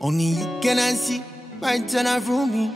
Only you can see my turn of me.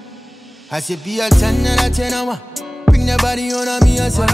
I should be a 10 out of 10 hour. Bring the body on me yourself.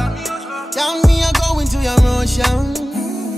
Tell me I go into your ocean.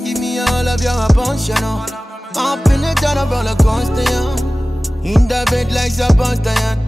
Give me all of your emotion. Oh. Up in the turn of roller coaster, yeah. In the bed like Sebastian. yeah.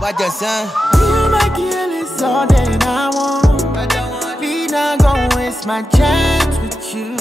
What you say? You my girl is all that I want. Be not gonna waste my chance with you.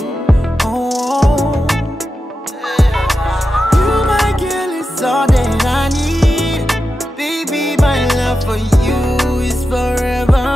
Oh. You my girl is all that I need. Baby, my love for you is forevermore.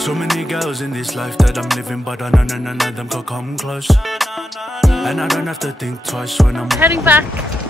So many girls in this life that I'm living, but I know none, none of them could come close. And I don't have to think twice when I'm Heading back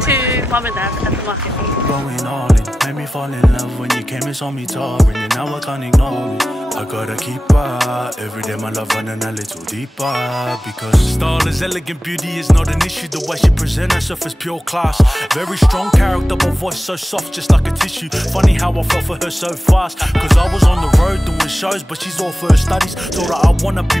to mum and dad at the market. going all in. Made me fall in love when you came and saw me touring, and now I can't ignore me. I gotta keep up every day. My love running a little deeper because style is elegant, beauty is not an issue. The way she presents herself is pure class. Very strong character, but voice so soft, just like a tissue. Funny how I fell for her so fast. Cause I was on the road doing shows, but she's all for her studies. Told her I wanna be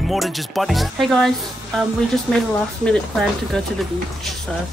more than just buddies. Hey guys, um, we just made a last minute plan to go to the beach, so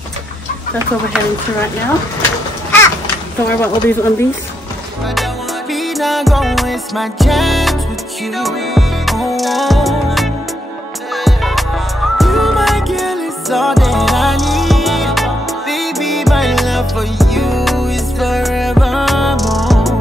that's where we're heading to right now. Ah. Don't worry about all these undies. Be not gonna waste my chance with you. Oh, you my girl is all that I need. Baby, my love for you is forevermore.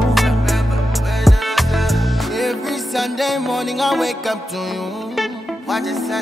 Every Sunday morning I wake up to you.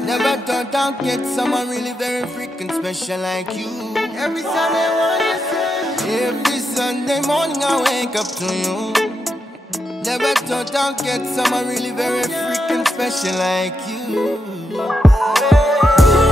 Never thought I'd get someone really very freaking special like you. Every Sunday morning, every Sunday morning I wake up to you. Never thought I'd get someone really very freaking special like you. You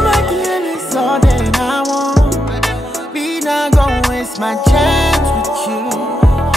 my girl is all that I want. Be not gonna waste my chance with you.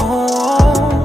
Oh,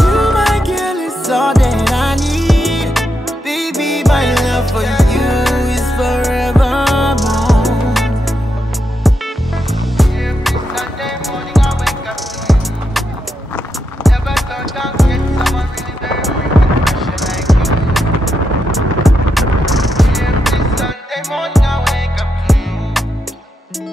you my girl is all that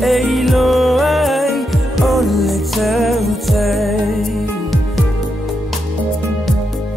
e lo ai o le tau tei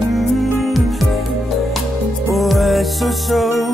Mm. So so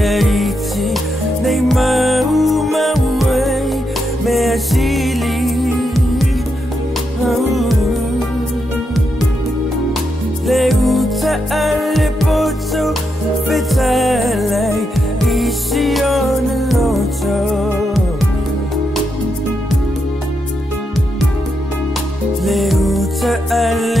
early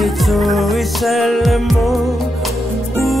Sitôt et seulement Où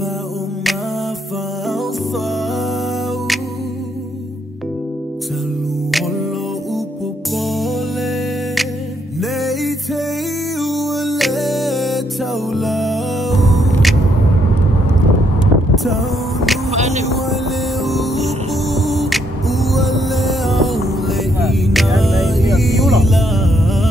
va au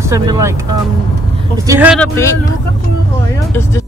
person be like, um, if you heard a beat, is this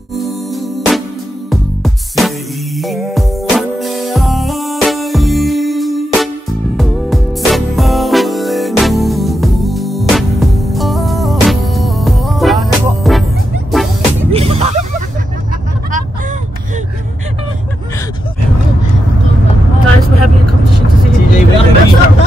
Guys, we're having a competition to see who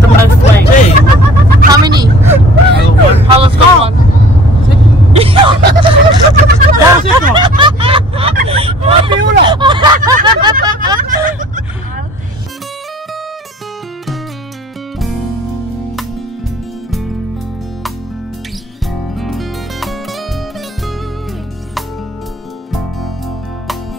the most. How many? How was go? How's it going?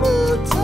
Kamuta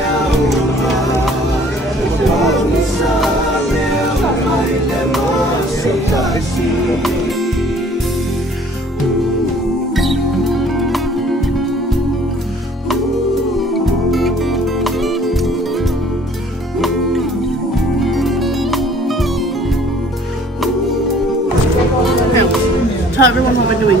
tell everyone what we're doing.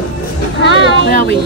Hi. Where are we?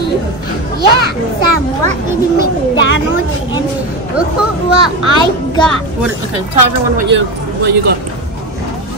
Yeah, Sam, what is McDonald's and look at what I got. What? Okay, tell everyone what you what you got.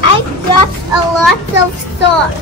I got a lot of sauce.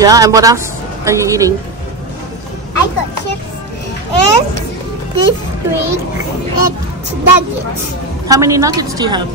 Yeah, and what else are you eating? I got chips and this drink and nuggets. How many nuggets do you have?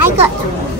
I got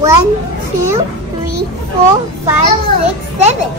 one, two, three, four, five, six, seven.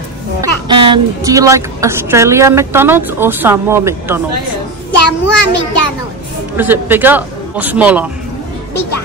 And do you like Australia McDonald's or Samoa McDonald's? Samoa McDonald's. Is it bigger or smaller? Bigger.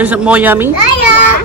Is it more yummy? Yeah,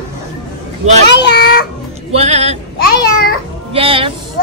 What? yeah, where? Yeah. Yes.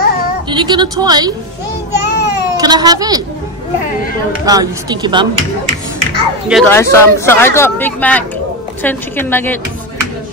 Did you get a toy? Yeah. Can I have it? No. Oh, you stinky bum. Yeah, guys. Um, so I got Big Mac, ten chicken nuggets,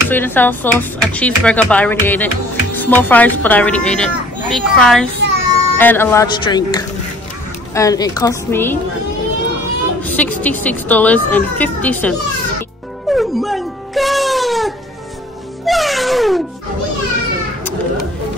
sweet and sour sauce, a cheeseburger, but I already ate it. Small fries, but I already ate it. Big fries and a large drink. And it cost me $66.50.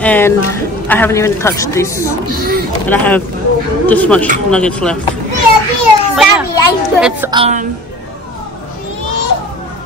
And I haven't even touched this, and I have this much nuggets left. I It's um,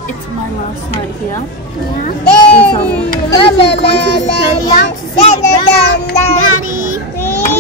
it's my last night here.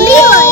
Leo.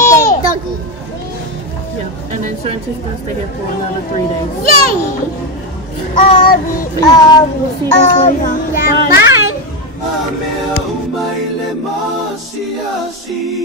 Yeah, and then Serenty's gonna stay here for another three days. Yay! Um, um, um, bye. Amea uma i le masi asi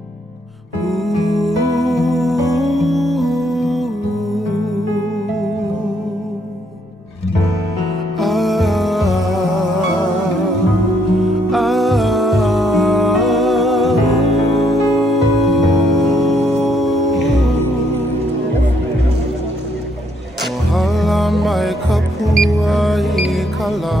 mai ka pua i ka la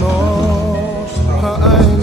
no ka ai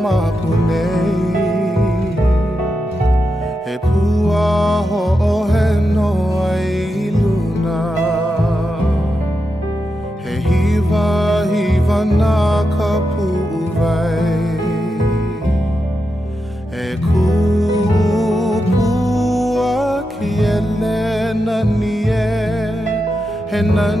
He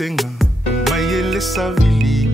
pesenga mayele savili.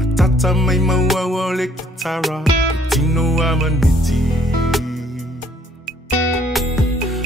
Atata mai mauaua o le kitara tino amaniti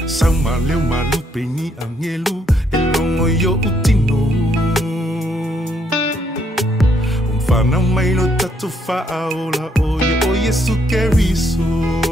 sauma leo malupe ni angelu e yo utino. Umfana mai no tatu faaola oye o yesu keriso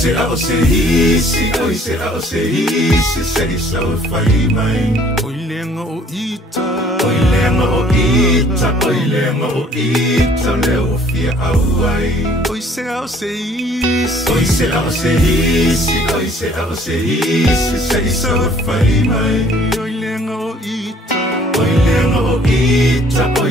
Será você rir, se oi, será você isso se seri sau fai mai. Oi lenga o ita. Oi lenga o ita, oi lenga o ita, leo fia au ai. Oi será você rir, oi será você isso se oi será você rir, se seri sau fai mai. Oi lenga o ita. Oi lenga o ita, oi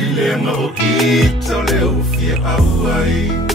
lenga o ita, leo fia au ai.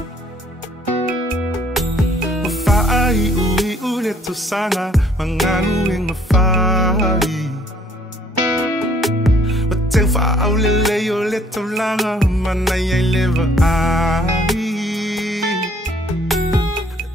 Ule to sanga Manganu e mafai. O te wha au le le o le to langa Mana i leva ai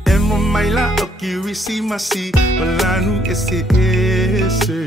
E mo mai la o ki risi masi Malanu e se e se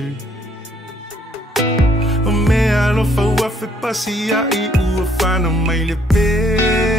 O mea lo fa ua fe pasi a i ua whana mai le pepe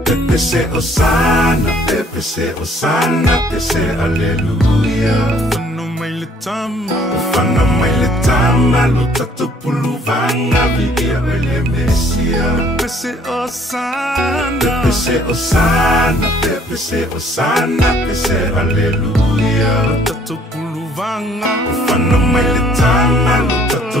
Pepe se osana, Pepe se osana, Pepe se aleluia. Fana mai le tama, fana mai le tama, lo tatu pulu vanga vidia ele mesia. Pepe se osana, Pepe se osana, Pepe se osana, Pepe se aleluia. Lo tatu pulu vanga, fana mai le tama, lo tatu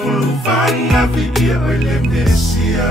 pulu vanga vidia ele mesia.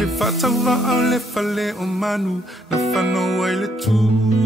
Le fatawa au le fale o manu Na whano ai le tupu.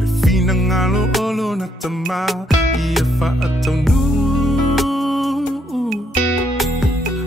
Le fina ngalo olo na tama Ia wha atau nu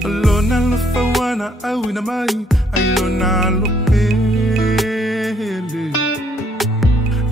Alo na lo whawana au ina mai Ai lo na lo pele.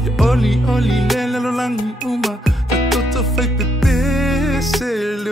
Ia oli oli le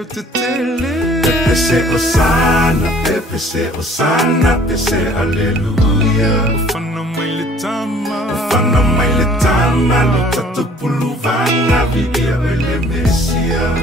se leo te tele. Pepe se osana, pepe se osana, pepe se aleluia Ufana ufana mai le tama Lo tatu pulu vanga vidia ele mesia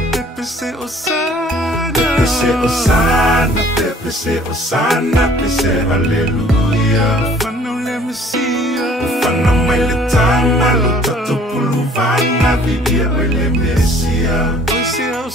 se osana, se osana, pepe se osana, pepe se aleluia Ufana mesia, ufana mai le tama Lo tatu pulu vanga vidia ele mesia se au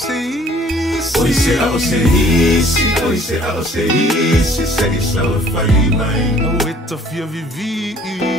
se isi, oi se au se isi, oi se au se isi Se isa o fai mai, o eta fia vivi.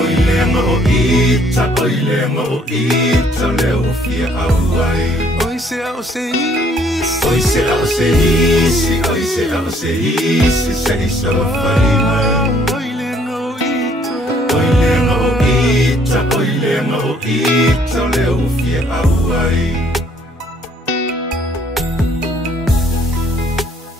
Oi lenga o ita, oi lenga o ita. Le o fia au ai Oi se au se isi, oi se au se isi, oi se au se isi Se isa o fai mai Oi lenga o ita, oi lenga o ita, oi lenga o ita Le o fia au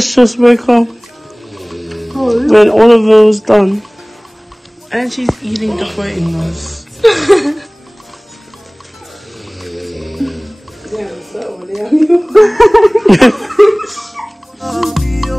Let's just wake up oh. when all of it was done. And she's eating the fingers. Ole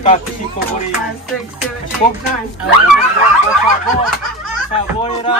patatas e. Por favor, Por favor, irá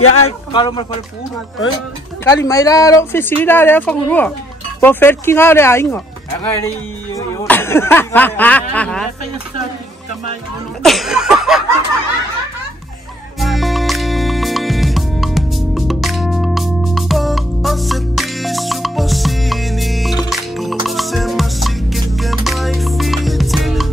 Ya, kalau mereka pun, kali mai dah lo sisi dah dia faham dulu. Buffet king ada aing kok. Hahaha.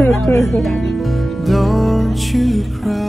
Don't you cry.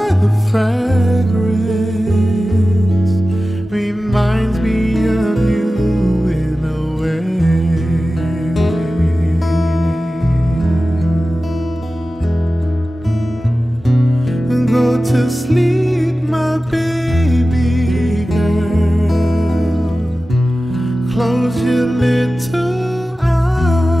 Close your little eyes.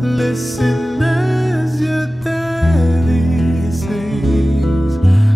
Listen as your daddy sings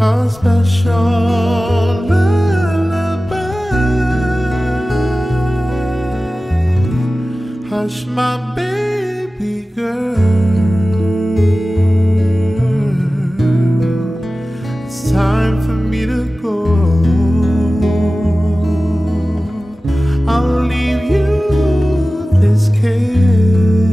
a special lullaby. Hush my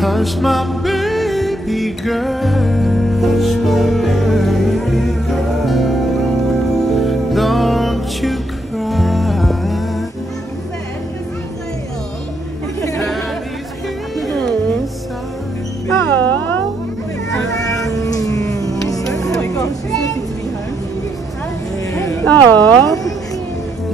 Hush my baby girl.